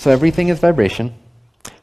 So everything is vibration.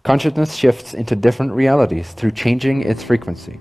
Consciousness shifts into different realities through changing its frequency.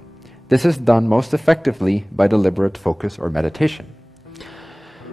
This is done most effectively by deliberate focus or meditation.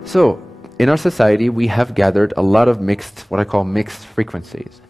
So, in our society, we have gathered a lot of mixed, what I call mixed frequencies.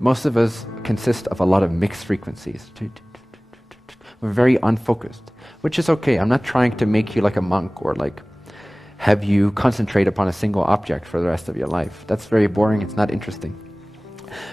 Most of us consist of a lot of mixed frequencies. We're very unfocused, which is okay. I'm not trying to make you like a monk or like have you concentrate upon a single object for the rest of your life. That's very boring, it's not interesting.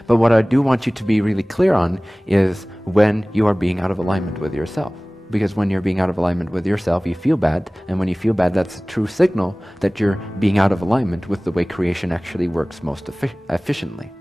But what I do want you to be really clear on is when you are being out of alignment with yourself. Because when you're being out of alignment with yourself, you feel bad. And when you feel bad, that's a true signal that you're being out of alignment with the way creation actually works most effi- efficiently.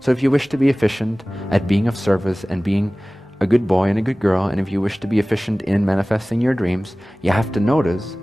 So if you wish to be efficient at being of service and being a good boy and a good girl, and if you wish to be efficient in manifesting your dreams, you have to notice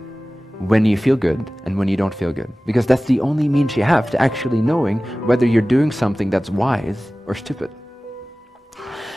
when you feel good and when you don't feel good. Because that's the only means you have to actually knowing whether you're doing something that's wise or stupid.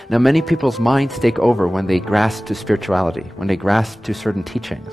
Now, many people's minds take over when they grasp to spirituality, when they grasp to certain teachings.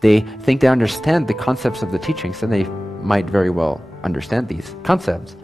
They think they understand the concepts of the teachings, and they might very well understand these concepts.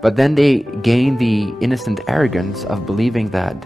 But then they gain the innocent arrogance of believing that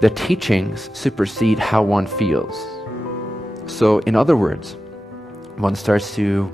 the teachings supersede how one feels. So, in other words, one starts to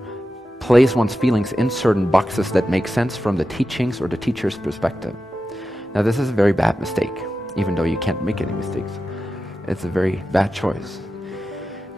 place one's feelings in certain boxes that make sense from the teachings or the teacher's perspective. Now, this is a very bad mistake, even though you can't make any mistakes. It's a very bad choice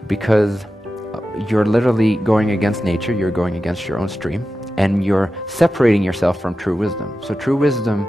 because uh, you're literally going against nature, you're going against your own stream, and you're separating yourself from true wisdom. So, true wisdom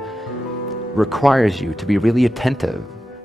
requires you to be really attentive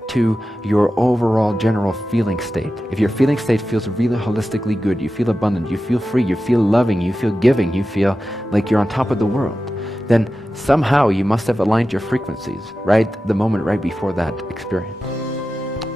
to your overall general feeling state. If your feeling state feels really holistically good, you feel abundant, you feel free, you feel loving, you feel giving, you feel like you're on top of the world, then somehow you must have aligned your frequencies right the moment right before that experience.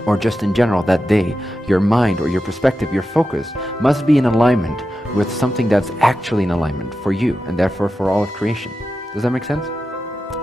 Or just in general, that day, your mind or your perspective, your focus must be in alignment with something that's actually in alignment for you and therefore for all of creation. Does that make sense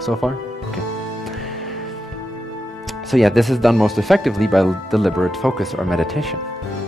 so far? Okay. So, yeah, this is done most effectively by deliberate focus or meditation.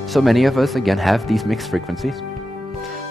So many of us, again, have these mixed frequencies.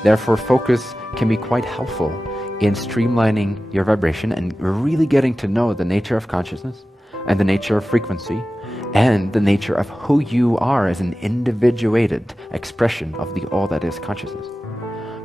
Therefore, focus can be quite helpful in streamlining your vibration and really getting to know the nature of consciousness and the nature of frequency and the nature of who you are as an individuated expression of the all that is consciousness.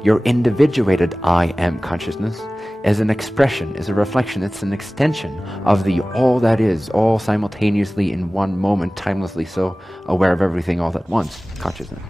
Your individuated I am consciousness is an expression, is a reflection, it's an extension of the all that is, all simultaneously in one moment, timelessly so, aware of everything all at once, consciousness.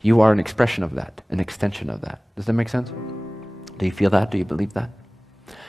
You are an expression of that, an extension of that. Does that make sense? Do you feel that? Do you believe that?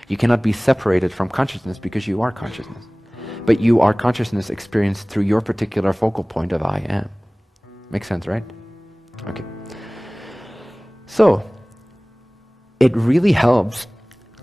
You cannot be separated from consciousness because you are consciousness. But you are consciousness experienced through your particular focal point of I am. Makes sense, right? Okay. So, it really helps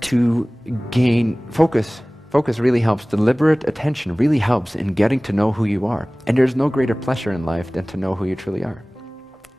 to gain focus. Focus really helps. Deliberate attention really helps in getting to know who you are. And there's no greater pleasure in life than to know who you truly are.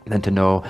Than to know,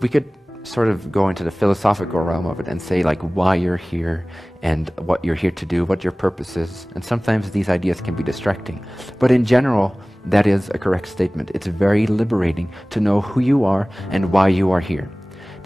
we could sort of go into the philosophical realm of it and say like why you're here and what you're here to do, what your purpose is. And sometimes these ideas can be distracting. But in general, that is a correct statement. It's very liberating to know who you are and why you are here.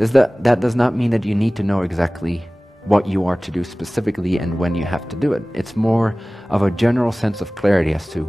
Does that, that does not mean that you need to know exactly what you are to do specifically and when you have to do it. It's more of a general sense of clarity as to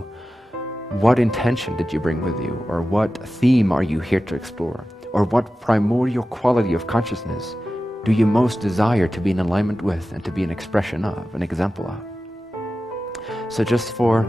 what intention did you bring with you or what theme are you here to explore. Or what primordial quality of consciousness do you most desire to be in alignment with and to be an expression of, an example of? So, just for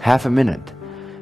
half a minute,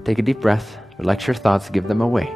take a deep breath, relax your thoughts, give them away,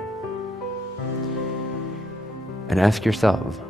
and ask yourself,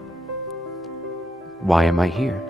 why am I here?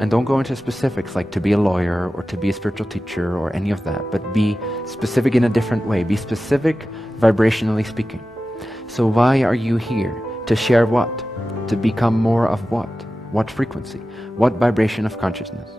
And don't go into specifics like to be a lawyer or to be a spiritual teacher or any of that, but be specific in a different way. Be specific vibrationally speaking. So, why are you here? To share what? To become more of what? What frequency? What vibration of consciousness?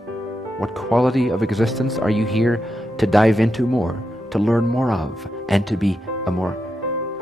What quality of existence are you here to dive into more, to learn more of, and to be a more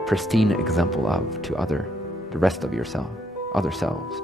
pristine example of to other, the rest of yourself, other selves?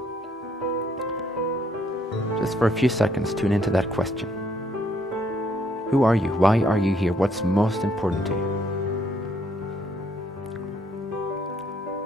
Just for a few seconds, tune into that question. Who are you? Why are you here? What's most important to you?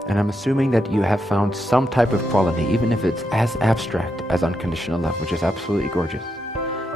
And I'm assuming that you have found some type of quality, even if it's as abstract as unconditional love, which is absolutely gorgeous.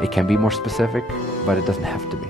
It can be more specific, but it doesn't have to be.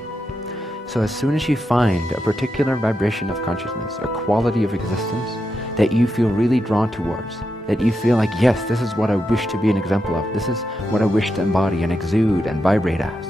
So as soon as you find a particular vibration of consciousness, a quality of existence that you feel really drawn towards, that you feel like, yes, this is what I wish to be an example of, this is what I wish to embody and exude and vibrate as.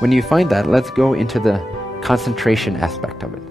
When you find that, let's go into the concentration aspect of it.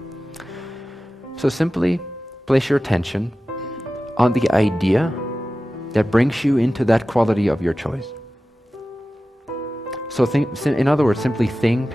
So simply place your attention on the idea that brings you into that quality of your choice. So, think, in other words, simply think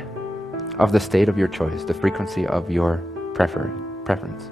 of the state of your choice, the frequency of your prefer, preference,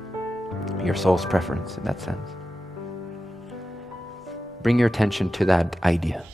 your soul's preference in that sense. Bring your attention to that idea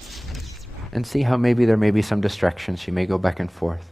and see how maybe there may be some distractions. You may go back and forth.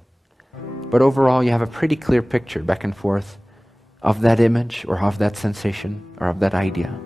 But overall, you have a pretty clear picture back and forth of that image or of that sensation or of that idea.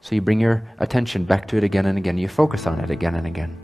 So you bring your attention back to it again and again. You focus on it again and again.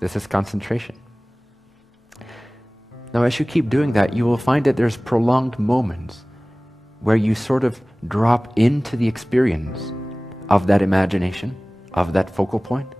This is concentration. Now, as you keep doing that, you will find that there's prolonged moments where you sort of drop into the experience of that imagination, of that focal point,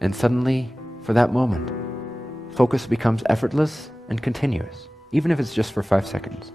and suddenly, for that moment, focus becomes effortless and continuous even if it's just for five seconds.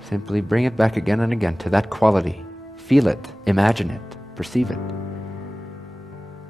Simply bring it back again and again to that quality. Feel it, imagine it, perceive it.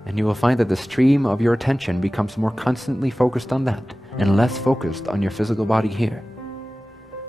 And you will find that the stream of your attention becomes more constantly focused on that and less focused on your physical body here.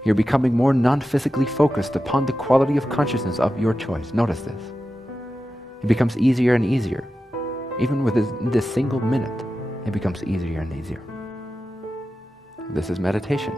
You're becoming more non physically focused upon the quality of consciousness of your choice. Notice this. It becomes easier and easier. Even within this single minute, it becomes easier and easier. This is meditation.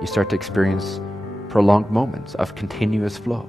You start to experience prolonged moments of continuous flow,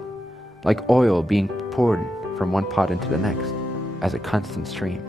like oil being poured from one pot into the next as a constant stream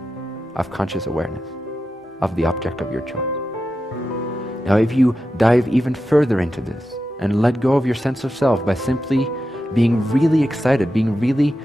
of conscious awareness of the object of your choice. Now, if you dive even further into this and let go of your sense of self by simply being really excited, being really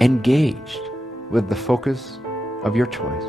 engaged with the focus of your choice,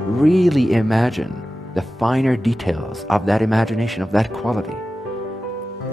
really imagine the finer details of that imagination, of that quality.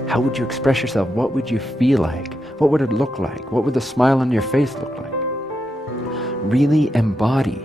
How would you express yourself? What would you feel like? What would it look like? What would the smile on your face look like? Really embody,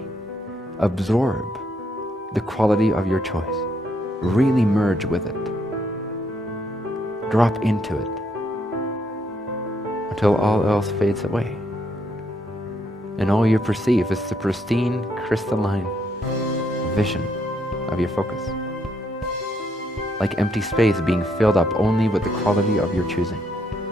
absorb the quality of your choice. Really merge with it. Drop into it until all else fades away. And all you perceive is the pristine, crystalline vision of your focus. Like empty space being filled up only with the quality of your choosing.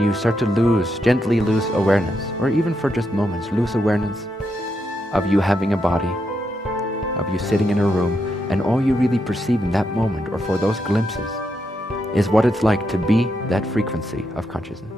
You start to lose, gently lose awareness, or even for just moments, lose awareness of you having a body, of you sitting in a room, and all you really perceive in that moment or for those glimpses is what it's like to be that frequency of consciousness.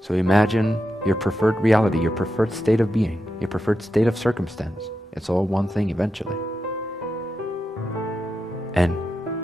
So imagine your preferred reality, your preferred state of being, your preferred state of circumstance. It's all one thing eventually. And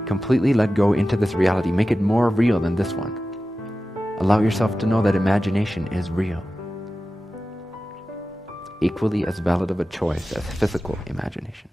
completely let go into this reality. Make it more real than this one. Allow yourself to know that imagination is real. Equally as valid of a choice as physical imagination.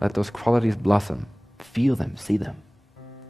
Let those qualities blossom. Feel them, see them,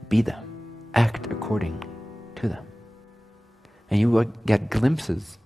be them, act according to them. And you will get glimpses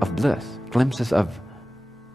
of bliss, glimpses of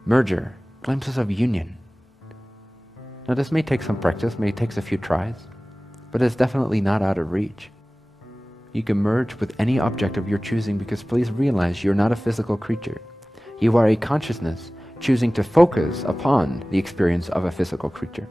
merger, glimpses of union. Now, this may take some practice, may take a few tries, but it's definitely not out of reach. You can merge with any object of your choosing because please realize you're not a physical creature. You are a consciousness choosing to focus upon the experience of a physical creature.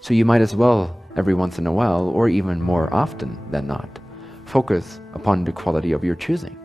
So you might as well every once in a while, or even more often than not, focus upon the quality of your choosing,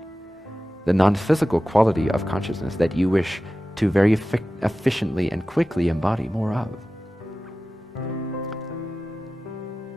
the non physical quality of consciousness that you wish to very efficiently and quickly embody more of.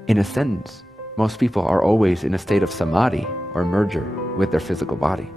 In a sense, most people are always in a state of samadhi or merger with their physical body,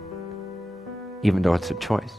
even though it's a choice.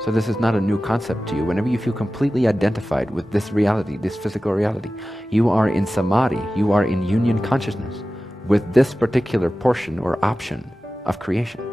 So this is not a new concept to you. Whenever you feel completely identified with this reality, this physical reality, you are in samadhi, you are in union consciousness with this particular portion or option of creation.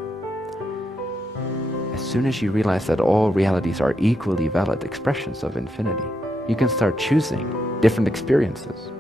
As soon as you realize that all realities are equally valid expressions of infinity, you can start choosing different experiences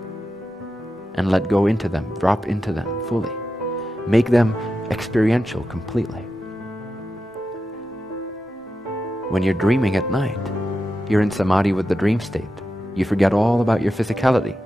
and let go into them, drop into them fully. Make them experiential completely. When you're dreaming at night, you're in samadhi with the dream state. You forget all about your physicality.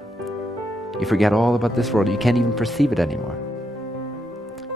You forget all about this world. You can't even perceive it anymore.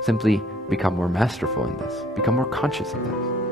Simply become more masterful in this. Become more conscious of this.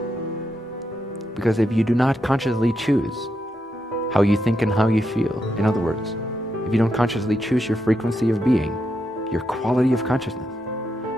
Because if you do not consciously choose how you think and how you feel, in other words, if you don't consciously choose your frequency of being, your quality of consciousness,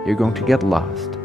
you're going to get lost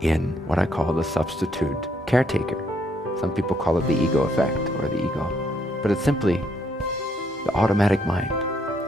in what I call the substitute caretaker. Some people call it the ego effect or the ego. But it's simply the automatic mind.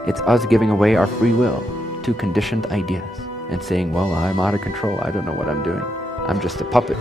It's us giving away our free will to conditioned ideas and saying, well, I'm out of control. I don't know what I'm doing. I'm just a puppet.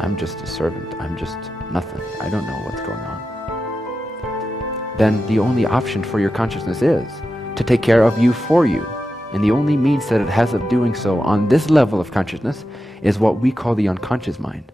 I'm just a servant. I'm just nothing. I don't know what's going on. Then the only option for your consciousness is to take care of you for you and the only means that it has of doing so on this level of consciousness is what we call the unconscious mind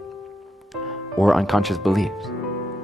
or unconscious beliefs.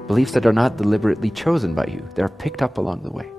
Beliefs that are not deliberately chosen by you, they're picked up along the way.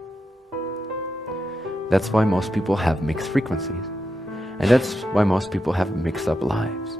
That's why most people have mixed frequencies. And that's why most people have mixed up lives.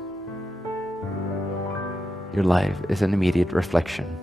Your life is an immediate reflection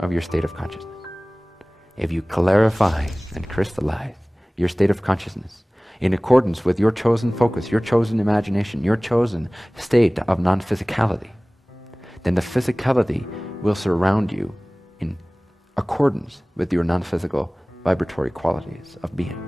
of your state of consciousness. If you clarify and crystallize your state of consciousness, in accordance with your chosen focus, your chosen imagination, your chosen state of non physicality, then the physicality will surround you in accordance with your non physical vibratory qualities of being.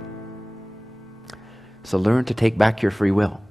So learn to take back your free will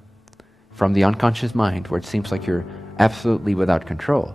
from the unconscious mind, where it seems like you're absolutely without control,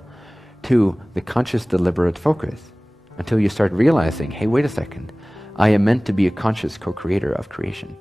to the conscious, deliberate focus until you start realizing hey, wait a second, I am meant to be a conscious co creator of creation.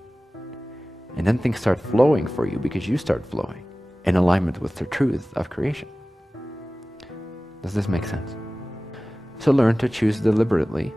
And then things start flowing for you because you start flowing in alignment with the truth of creation. Does this make sense? So learn to choose deliberately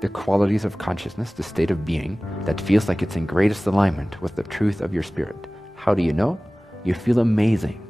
the qualities of consciousness, the state of being that feels like it's in greatest alignment with the truth of your spirit. How do you know? You feel amazing.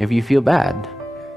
If you feel bad,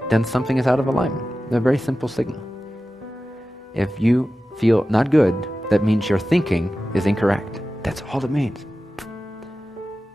then something is out of alignment. A very simple signal. If you feel not good, that means your thinking is incorrect. That's all it means.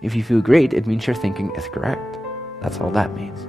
If you feel great, it means your thinking is correct. That's all that means.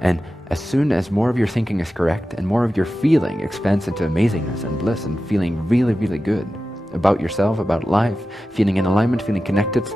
And as soon as more of your thinking is correct and more of your feeling expands into amazingness and bliss and feeling really, really good about yourself, about life, feeling in alignment, feeling connected,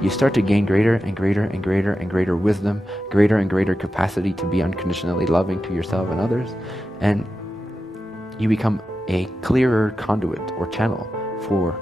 you start to gain greater and greater and greater and greater wisdom, greater and greater capacity to be unconditionally loving to yourself and others. And you become a clearer conduit or channel for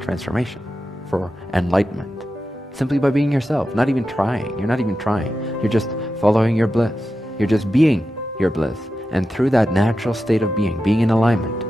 transformation, for enlightenment. Simply by being yourself, not even trying. You're not even trying. You're just following your bliss. You're just being your bliss. And through that natural state of being, being in alignment,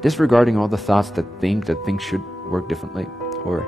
disregarding all the thoughts that think that things should work differently, or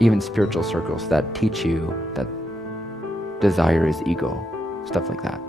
even spiritual circles that teach you that desire is ego, stuff like that.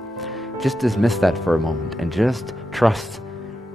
Just dismiss that for a moment and just trust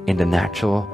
in the natural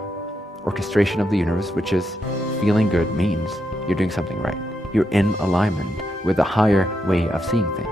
orchestration of the universe, which is feeling good means you're doing something right. You're in alignment with a higher way of seeing things.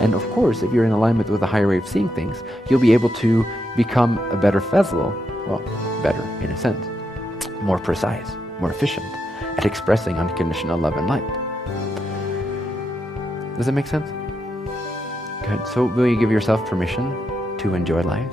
And of course, if you're in alignment with a higher way of seeing things, you'll be able to become a better vessel. Well, better in a sense, more precise, more efficient at expressing unconditional love and light. Does that make sense? Good. So, will you give yourself permission to enjoy life?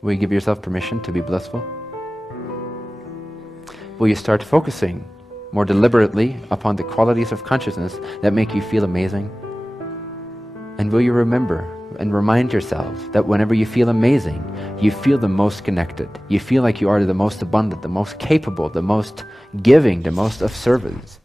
Will you give yourself permission to be blissful? Will you start focusing more deliberately upon the qualities of consciousness that make you feel amazing? And will you remember and remind yourself that whenever you feel amazing, you feel the most connected. You feel like you are the most abundant, the most capable, the most giving, the most of service.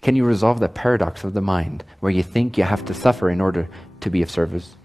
Can you resolve the paradox of the mind where you think you have to suffer in order to be of service?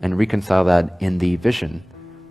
And reconcile that in the vision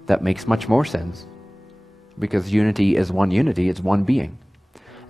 that makes much more sense. Because unity is one unity, it's one being.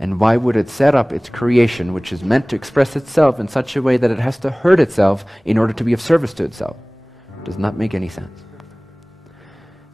And why would it set up its creation, which is meant to express itself in such a way that it has to hurt itself in order to be of service to itself? Does not make any sense.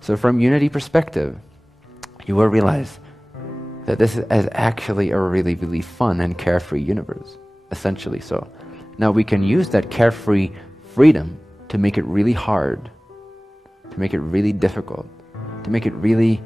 So, from unity perspective, you will realize that this is actually a really, really fun and carefree universe, essentially so. Now we can use that carefree freedom to make it really hard, to make it really difficult, to make it really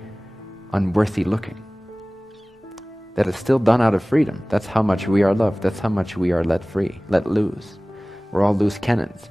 unworthy looking. That is still done out of freedom. That's how much we are loved. That's how much we are let free, let loose. We're all loose cannons.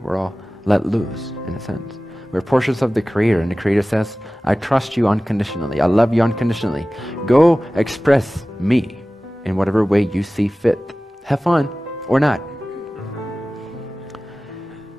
We're all let loose, in a sense. We're portions of the Creator, and the Creator says, I trust you unconditionally. I love you unconditionally. Go express me in whatever way you see fit. Have fun or not.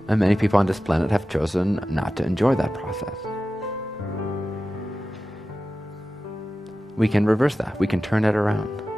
And many people on this planet have chosen not to enjoy that process. We can reverse that. We can turn it around.